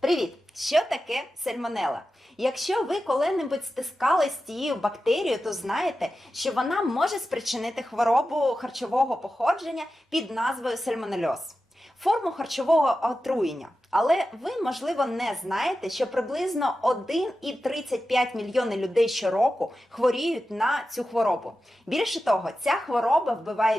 Привіт! Що таке сальмонела? Якщо ви коли-небудь стискали з цією бактерією, то знаєте, що вона може спричинити хворобу харчового походження під назвою сальмонельоз. Форму харчового отруєння. Але ви, можливо, не знаєте, що приблизно 1,35 мільйони людей щороку хворіють на цю хворобу. Більше того, ця хвороба вбиває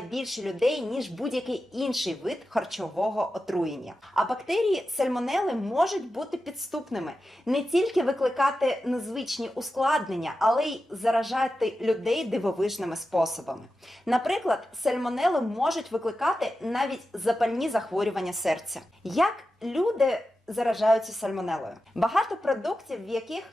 більше людей, ніж будь-який інший вид харчового отруєння. А бактерії сальмонели можуть бути підступними, не тільки викликати незвичні ускладнення, але й заражати людей дивовижними способами. Наприклад, сальмонели можуть викликати навіть запальні захворювання серця. Як люди заражаються сальмонелою? Багато продуктів, в яких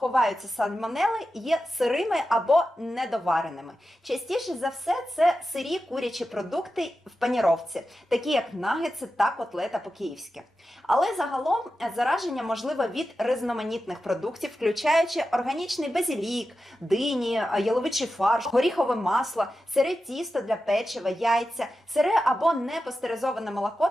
ховаються сальмонели, є сирими або недовареними. Частіше за все, це сирі курячі продукти в паніровці, такі як нагетси та котлета по-київськи. Але загалом е, зараження можливо від різноманітних продуктів, включаючи органічний базилік, дині, е, яловичий фарш, горіхове масло, сире тісто для печива, яйця, сире або непастеризоване молоко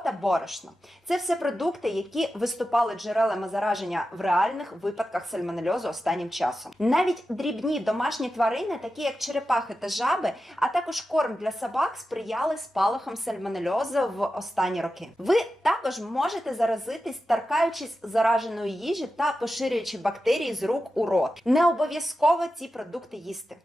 та борошно. Це все продукти, які виступали джерелами зараження в реальних випадках сальмонельозу останнім часом. Навіть дрібні домашні тварини, такі як черепахи та жаби, а також корм для собак, сприяли спалахам сальмонельозу в останні роки. Ви також можете заразитись, таркаючись зараженої їжі та поширюючи бактерії з рук у рот. Не обов'язково ці продукти їсти.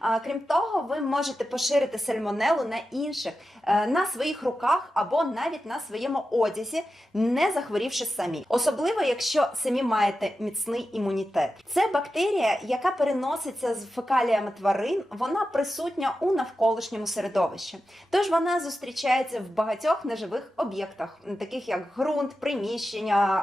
А, крім того, ви можете поширити сальмонелу на інших, е, на своїх руках або навіть на своєму одязі, не захворівши самі. Особливо, якщо самі маєте міцний імунітет. Це бактерія, яка переноситься з фекаліями тварин, вона присутня у навколишньому середовищі. Тож вона зустрічається в багатьох неживих об'єктах, таких як ґрунт, приміщення,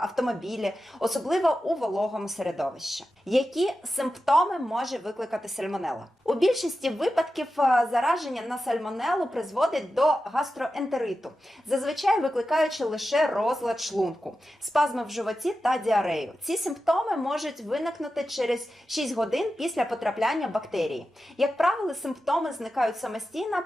автомобілі, особливо у вологому середовищі. Які симптоми може викликати сальмонела? У більшості випадків е, зараження на сальмонелу призводить до гастроентериту, зазвичай викликаючи лише розлад шлунку, спазми в животі та діарею. Ці симптоми можуть виникнути через 6 годин після потрапляння бактерії. Як правило, симптоми зникають самостійно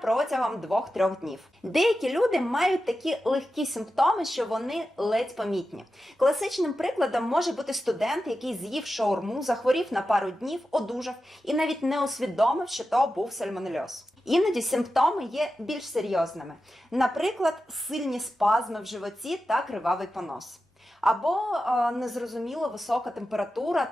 протягом 2-3 днів. Деякі люди мають такі легкі симптоми, що вони ледь помітні. Класичним прикладом може бути студент, який з'їв шаурму, захворів на пару днів, одужав і навіть не усвідомив, що то був сальмонельоз. Іноді симптоми є більш серйозними, наприклад, сильні спазми в животі та кривавий понос. Або е, незрозуміло висока температура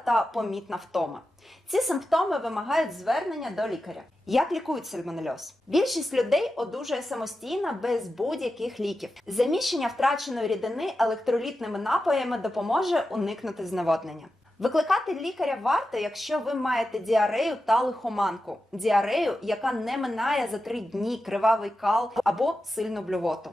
та помітна втома. Ці симптоми вимагають звернення до лікаря. Як лікують сальмонельоз? Більшість людей одужує самостійно без будь-яких ліків. Заміщення втраченої рідини електролітними напоями допоможе уникнути зневоднення. Викликати лікаря варто, якщо ви маєте діарею та лихоманку, діарею, яка не минає за три дні, кривавий кал або сильну блювоту.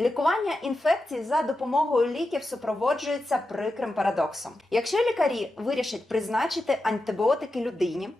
Лікування інфекцій за допомогою ліків супроводжується прикрим парадоксом. Якщо лікарі вирішать призначити антибіотики людині,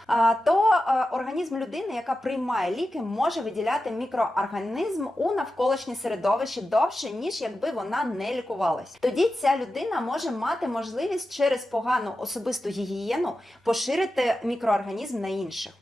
то організм людини, яка приймає ліки, може виділяти мікроорганізм у навколишнє середовище довше, ніж якби вона не лікувалась. Тоді ця людина може мати можливість через погану особисту гігієну поширити мікроорганізм на інших.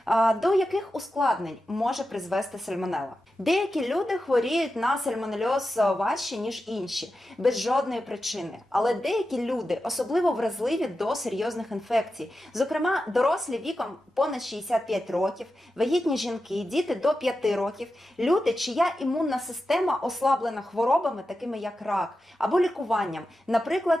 До яких ускладнень може призвести сальмонела? Деякі люди хворіють на сальмонельоз важче, ніж інші, без жодної причини. Але деякі люди особливо вразливі до серйозних інфекцій, зокрема, дорослі віком понад 65 років, вагітні жінки, діти до 5 років, люди, чия імунна система ослаблена хворобами, такими як рак, або лікуванням, наприклад,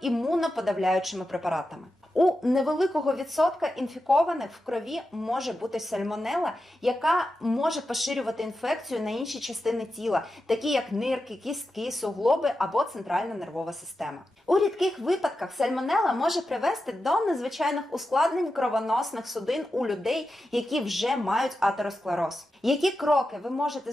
імуноподавляючими препаратами. У невеликого відсотка інфікованих в крові може бути сальмонела, яка може поширювати інфекцію на інші частини тіла, такі як нирки, кістки, суглоби або центральна нервова система. У рідких випадках сальмонела може привести до незвичайних ускладнень кровоносних судин у людей, які вже мають атеросклероз. Які кроки ви можете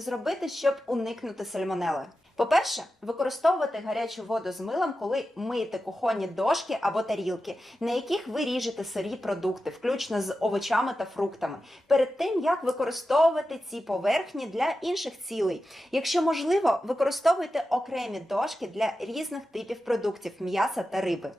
зробити, щоб уникнути сальмонели? По-перше, використовувати гарячу воду з милом, коли миєте кухонні дошки або тарілки, на яких ви ріжете сирі продукти, включно з овочами та фруктами, перед тим як використовувати ці поверхні для інших цілей. Якщо можливо, використовуйте окремі дошки для різних типів продуктів м'яса та риби.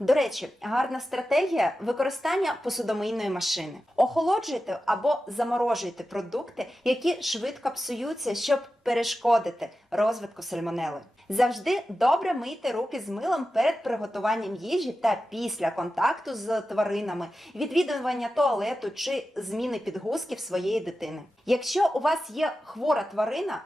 До речі, гарна стратегія використання посудомийної машини. Охолоджуйте або заморожуйте продукти, які швидко псуються, щоб перешкодити розвитку сальмонели. Завжди добре мийте руки з милом перед приготуванням їжі та після контакту з тваринами, відвідування туалету чи зміни підгузків своєї дитини. Якщо у вас є хвора тварина,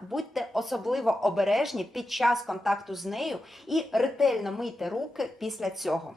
будьте особливо обережні під час контакту з нею і ретельно мийте руки після цього.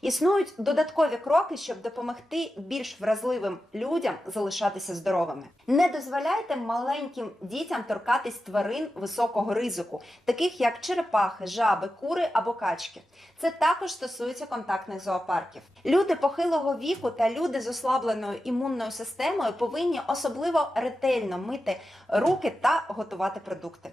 Існують додаткові кроки, щоб допомогти більш вразливим людям залишатися здоровими. Не дозволяйте маленьким дітям торкатись тварин високого ризику, таких як черепахи, жаби, кури або качки. Це також стосується контактних зоопарків. Люди похилого віку та люди з ослабленою імунною системою повинні особливо ретельно мити руки та готувати продукти.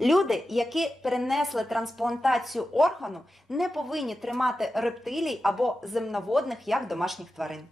Люди, які перенесли трансплантацію органу, не повинні тримати рептилій або земноводних як домашніх тварин.